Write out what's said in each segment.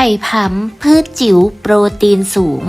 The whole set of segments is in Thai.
ไข่ผำพืชจิ๋วโปรตีนสูง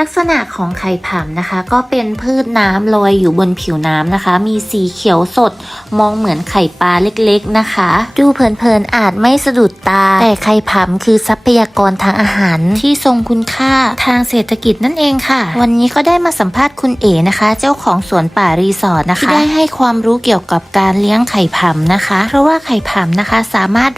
ลักษณะของไข่ผำนะคะ ก็เป็นพืชน้ำลอยอยู่บนผิวน้ำนะคะ มีสีเขียวสด มองเหมือนไข่ปลาเล็กๆนะคะ ดูเพลินๆอาจไม่สะดุดตา แต่ไข่ผำคือทรัพยากรทางอาหารที่ทรงคุณค่าทางเศรษฐกิจนั่นเองค่ะ วันนี้ก็ได้มาสัมภาษณ์คุณเอ๋นะคะ เจ้าของสวนป่ารีสอร์ทนะคะที่ได้ให้ความรู้เกี่ยวกับการเลี้ยงไข่ผำนะคะ เพราะว่าไข่ผำนะคะ สามารถ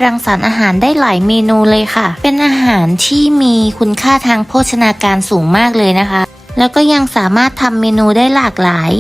รังสรรค์อาหารได้หลายเมนูเลยค่ะ เป็นอาหารที่มีคุณค่าทางโภชนาการสูงมากเลยนะคะ แล้วก็ยังสามารถทำเมนูได้หลากหลาย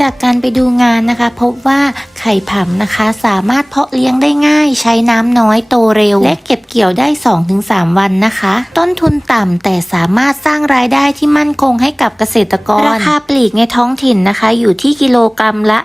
จากการไปดูงานนะคะ พบว่าไข่ผำนะคะ สามารถเพาะเลี้ยงได้ง่าย ใช้น้ำน้อยโตเร็ว และเก็บเกี่ยวได้ 2-3 วันนะคะ ต้นทุนต่ำแต่สามารถสร้างรายได้ที่มั่นคงให้กับเกษตรกร ราคาปลีกในท้องถิ่นนะคะ อยู่ที่กิโลกรรัมละ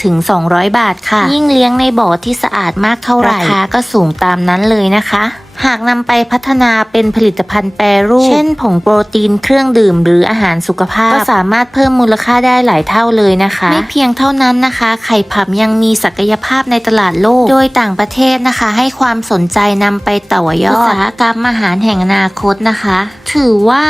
80-200 บาทค่ะ ยิ่งเลี้ยงในบ่อที่สะอาดมากเท่าไหร่ราคาก็สูงตามนั้นเลยนะคะ หากนำไปพัฒนาเป็นผลิตภัณฑ์แปรรูป เช่นผงโปรตีนเครื่องดื่มหรืออาหารสุขภาพ ก็สามารถเพิ่มมูลค่าได้หลายเท่าเลยนะคะ ไม่เพียงเท่านั้นนะคะ ไข่ผำยังมีศักยภาพในตลาดโลก โดยต่างประเทศนะคะ ให้ความสนใจนำไปต่อยอดอุตสาหกรรมอาหารแห่งอนาคตนะคะ ถือว่า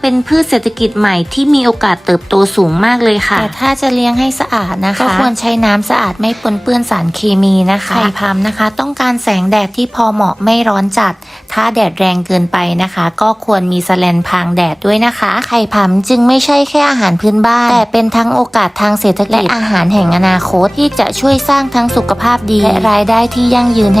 เป็นพืชเศรษฐกิจใหม่ที่มีโอกาสเติบโตสูงมากเลยค่ะ แต่ถ้าจะเลี้ยงให้สะอาดนะคะ ก็ควรใช้น้ำสะอาดไม่ปนเปื้อนสารเคมีนะคะไข่พำนะคะ ต้องการแสงแดดที่พอเหมาะไม่ร้อนจัด ถ้าแดดแรงเกินไปนะคะ ก็ควรมีแสแลนพรางแดดด้วยนะคะ ไข่พำจึงไม่ใช่แค่อาหารพื้นบ้าน แต่เป็นทั้งโอกาสทางเศรษฐกิจและอาหารแห่งอนาคตที่จะช่วยสร้างทั้งสุขภาพดีและรายได้ที่ยั่งยืนใ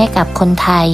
ห้กับคนไทย